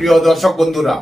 প্রিয় দর্শক বন্ধুরা,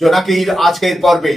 জোনাকির আজকের পর্বে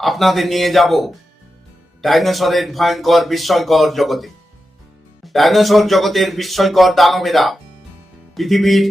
আপনাদের নিয়ে যাব ডাইনোসরের ভয়ঙ্কর বিস্ময়কর জগতে। ডাইনোসর জগতের বিস্ময়কর দানবেরা পৃথিবীর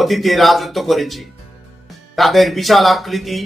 অতীতে রাজত্ব করেছে। তাদের বিশাল আকৃতি,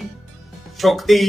শক্তি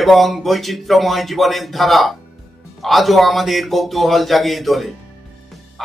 এবং বৈচিত্র্যময় জীবনের ধারা আজও আমাদের কৌতূহল জাগিয়ে তোলে।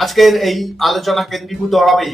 আজকের এই আলোচনা কেন্দ্রীভূত হবে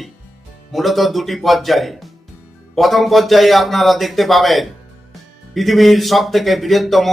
মূলত দুটি পর্যায়ে। প্রথম পর্যায়ে আপনারা দেখতে পাবেন পৃথিবীর সব থেকে বৃহত্তম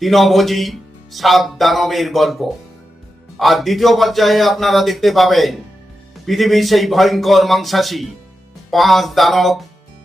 তৃণভোজী সাত দানবের গল্প। আর দ্বিতীয় পর্যায়ে আপনারা দেখতে পাবেন পৃথিবীর সেই ভয়ঙ্কর মাংসাশী পাঁচ দানব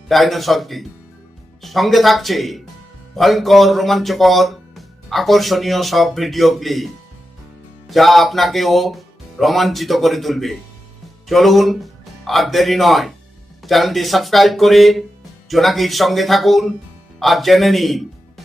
ডাইনোসরকে। সঙ্গে থাকছে ভয়ঙ্কর, রোমাঞ্চকর, আকর্ষণীয় সব ভিডিও ক্লিপ যা আপনাকেও রোমাঞ্চিত করে তুলবে। চলুন, আর দেরি নয়। চ্যানেলটি সাবস্ক্রাইব করে জোনাকির সঙ্গে থাকুন আর জেনে নিন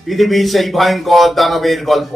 পৃথিবীর সেই ভয়ঙ্কর দানবের গল্প।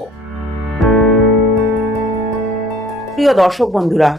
প্রিয় দর্শক বন্ধুরা,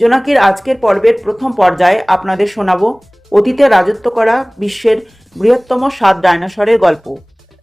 জোনাকির আজকের পর্বের প্রথম পর্যায়ে আপনাদের শোনাবো অতীতে রাজত্ব করা বিশ্বের বৃহত্তম সাত ডাইনোসরের গল্প,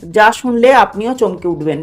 যা শুনলে আপনিও চমকে উঠবেন।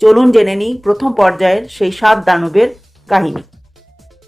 চলুন জেনে নিই প্রথম পর্যায়ের সেই সাত দানবের কাহিনী।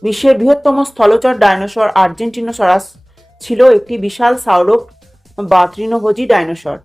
বিশ্বের বৃহত্তম স্থলচর ডাইনোসর আর্জেন্টিনোসরাস ছিল একটি বিশাল সাউরক বা তৃণভোজী ডাইনোসর,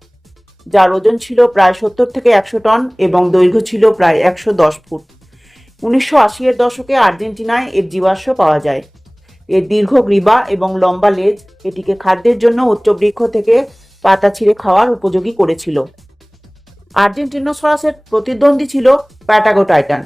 যার ওজন ছিল প্রায় সত্তর থেকে একশো টন এবং দৈর্ঘ্য ছিল প্রায় একশো দশ ফুট। উনিশশো আশি এর দশকে আর্জেন্টিনায় এর জীবাশ্ম পাওয়া যায়। এর দীর্ঘ গ্রীবা এবং লম্বা লেজ এটিকে খাদ্যের জন্য উচ্চবৃক্ষ থেকে পাতা ছিঁড়ে খাওয়ার উপযোগী করেছিল। আর্জেন্টিনোসরাসের প্রতিদ্বন্দ্বী ছিল প্যাটাগো টাইটান।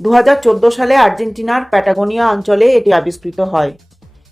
দু হাজার চোদ্দ সালে আর্জেন্টিনার প্যাটাগোনিয়া অঞ্চলে এটি আবিষ্কৃত হয়।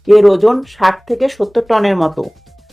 এর ওজন ষাট থেকে সত্তর টনের মতো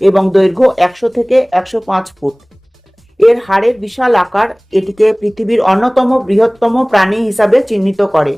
এবং দৈর্ঘ্য একশো থেকে একশো পাঁচ ফুট। এর হাড়ের বিশাল আকার এটিকে পৃথিবীর অন্যতম বৃহত্তম প্রাণী হিসাবে চিহ্নিত করে।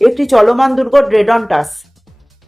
একটি চলমান দুর্গ ড্রেডন্টাস।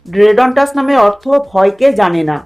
ড্রেডন্টাস নামে অর্থ ভয়কে জানে না,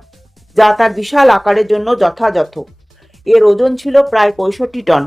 যা তার বিশাল আকারের জন্য যথাযথ। এর ওজন ছিল প্রায় পঁয়ষট্টি টন।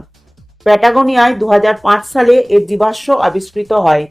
প্যাটাগোনিয়ায় দু হাজার পাঁচ সালে এর জীবাশ্ম আবিষ্কৃত হয়।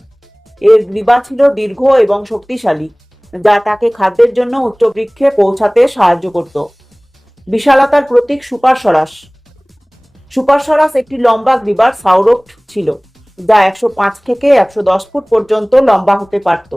এর গ্রীবা ছিল দীর্ঘ এবং শক্তিশালী। যা তাকে খাদ্যের জন্য উচ্চবৃক্ষে পৌঁছাতে সাহায্য করত। বিশালতার প্রতীক সুপার সরাস সুপার সরাস একটি লম্বা গ্রীবার সাউরক ছিল, যা একশো পাঁচ থেকে একশো দশ ফুট পর্যন্ত লম্বা হতে পারত।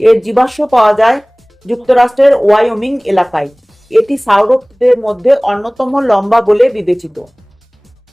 এর জীবাশ্ম পাওয়া যায় যুক্তরাষ্ট্রের ওয়াইওমিং এলাকায়। এটি সাউরকদের মধ্যে অন্যতম লম্বা বলে বিবেচিত।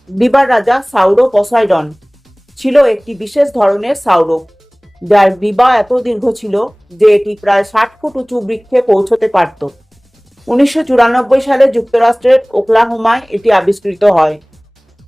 গ্রীবার রাজা সাউরো পসাইডন ছিল একটি বিশেষ ধরনের সাউরক যার গ্রীবা এত দীর্ঘ ছিল যে এটি প্রায় ষাট ফুট উঁচু বৃক্ষে পৌঁছতে পারত। উনিশশো চুরানব্বই সালে যুক্তরাষ্ট্রের ওকলাহোমায় এটি আবিষ্কৃত হয়।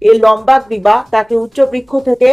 এই লম্বা গ্রীবা তাকে উচ্চ বৃক্ষ থেকে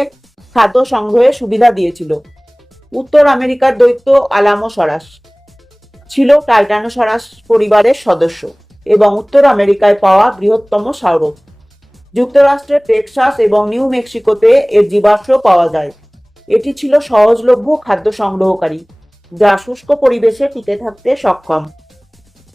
খাদ্য সংগ্রহে সুবিধা দিয়েছিল। উত্তর আমেরিকার দৈত্য আলামোসরাস ছিল টাইটানোসরাস পরিবারের সদস্য এবং উত্তর আমেরিকায় পাওয়া বৃহত্তম সাউরক যুক্তরাষ্ট্রের টেক্সাস এবং নিউ মেক্সিকোতে এর জীবাশ্ম পাওয়া যায়। এটি ছিল সহজলভ্য খাদ্য সংগ্রহকারী, যা শুষ্ক পরিবেশে টিকে থাকতে সক্ষম।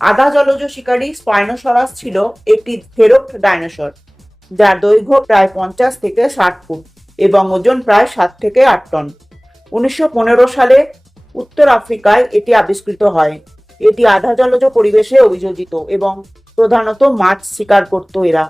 আধা জলজ শিকারী স্পাইনোসরাস ছিল একটি থেরোপ্ট ডাইনোসর, যার দৈর্ঘ্য প্রায় পঞ্চাশ থেকে ষাট ফুট এবং ওজন প্রায় সাত থেকে আট টন। উনিশশো পনেরো সালে উত্তর আফ্রিকায় এটি আবিষ্কৃত হয়। এটি আধা জলজ পরিবেশে অভিযোজিত এবং প্রধানত মাছ শিকার করত এরা।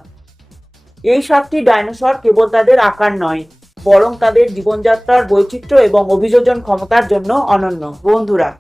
এই সাতটি ডাইনোসর কেবল তাদের আকার নয় বরং তাদের জীবনযাত্রার বৈচিত্র্য এবং অভিযোজন ক্ষমতার জন্য অনন্য। বন্ধুরা,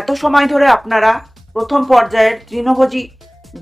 এত সময় ধরে আপনারা প্রথম পর্যায়ের তৃণভোজী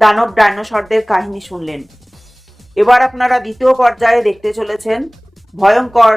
দানব ডাইনোসরদের কাহিনী শুনলেন। এবার আপনারা দ্বিতীয় পর্যায়ে দেখতে চলেছেন ভয়ঙ্কর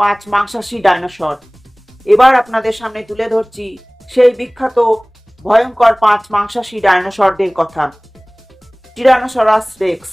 পাঁচ মাংসাশী ডাইনোসর। এবার আপনাদের সামনে তুলে ধরছি সেই বিখ্যাত ভয়ঙ্কর পাঁচ মাংসাশী ডাইনোসরদের কথা। টিরানোসরাস রেক্স,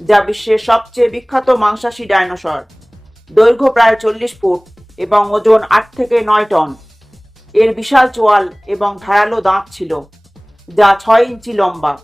যা বিশ্বের সবচেয়ে বিখ্যাত মাংসাশী ডাইনোসর। দৈর্ঘ্য প্রায় চল্লিশ ফুট এবং ওজন আট থেকে নয় টন। এর বিশাল চোয়াল এবং ধারালো দাঁত ছিল, যা ছয় ইঞ্চি লম্বা।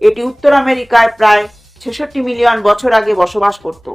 এটি উত্তর আমেরিকায় প্রায় ছেষট্টি মিলিয়ন বছর আগে বসবাস করত।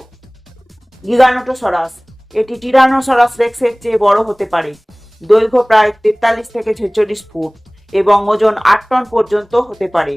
গিগানোটোসরাস, এটি টিরানোসরাস রেক্সের চেয়ে বড় হতে পারে। দৈর্ঘ্য প্রায় তেতাল্লিশ থেকে ছেচল্লিশ ফুট এবং ওজন আট টন পর্যন্ত হতে পারে।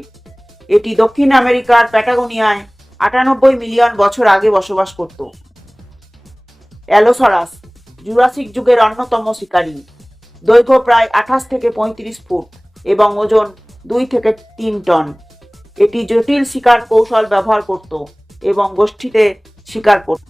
এটি দক্ষিণ আমেরিকার প্যাটাগোনিয়ায় আটানব্বই মিলিয়ন বছর আগে বসবাস করত। অ্যালোসরাস, জুরাসিক যুগের অন্যতম শিকারী। দৈর্ঘ্য প্রায় আঠাশ থেকে পঁয়ত্রিশ ফুট এবং ওজন দুই থেকে তিন টন। এটি জটিল শিকার কৌশল ব্যবহার করত এবং গোষ্ঠীতে শিকার করত।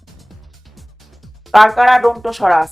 কারকারা ডোন্টোসরাস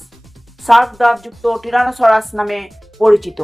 সার্ক দাঁতযুক্ত টিরানোসরাস নামে পরিচিত।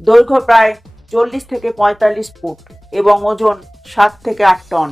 দৈর্ঘ্য প্রায় চল্লিশ থেকে পঁয়তাল্লিশ ফুট এবং ওজন সাত থেকে আট টন।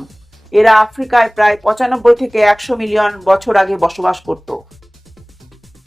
এরা আফ্রিকায় প্রায় পঁচানব্বই থেকে একশো মিলিয়ন বছর আগে বসবাস করত।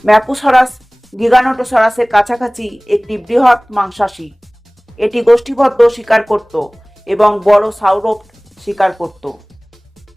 ম্যাপুসরাস গিগানোটোসরাসের কাছাকাছি একটি বৃহৎ মাংসাশী। এটি গোষ্ঠীবদ্ধ শিকার করত এবং বড় সাউরভ শিকার করত।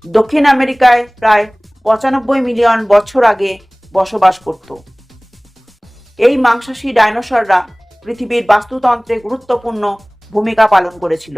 দক্ষিণ আমেরিকায় প্রায় পঁচানব্বই মিলিয়ন বছর আগে বসবাস করত। এই মাংসাশী ডাইনোসররা পৃথিবীর বাস্তুতন্ত্রে গুরুত্বপূর্ণ ভূমিকা পালন করেছিল।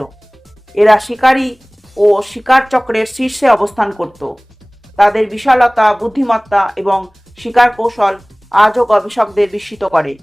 এরা শিকারী ও শিকার চক্রের শীর্ষে অবস্থান করত। তাদের বিশালতা, বুদ্ধিমত্তা এবং শিকার কৌশল আজও গবেষকদের বিস্মিত করে।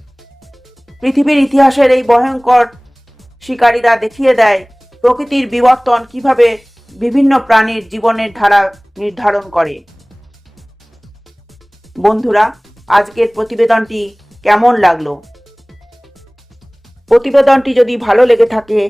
পৃথিবীর ইতিহাসের এই ভয়ঙ্কর শিকারীরা দেখিয়ে দেয় প্রকৃতির বিবর্তন কীভাবে বিভিন্ন প্রাণীর জীবনের ধারা নির্ধারণ করে। বন্ধুরা, আজকের প্রতিবেদনটি কেমন লাগল? প্রতিবেদনটি যদি ভালো লেগে থাকে,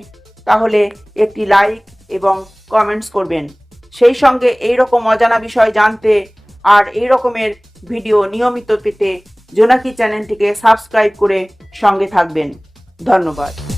তাহলে একটি লাইক এবং কমেন্টস করবেন। সেই সঙ্গে এই রকম অজানা বিষয় জানতে আর এই রকমের ভিডিও নিয়মিত পেতে জোনাকি চ্যানেলটিকে সাবস্ক্রাইব করে সঙ্গে থাকবেন। ধন্যবাদ।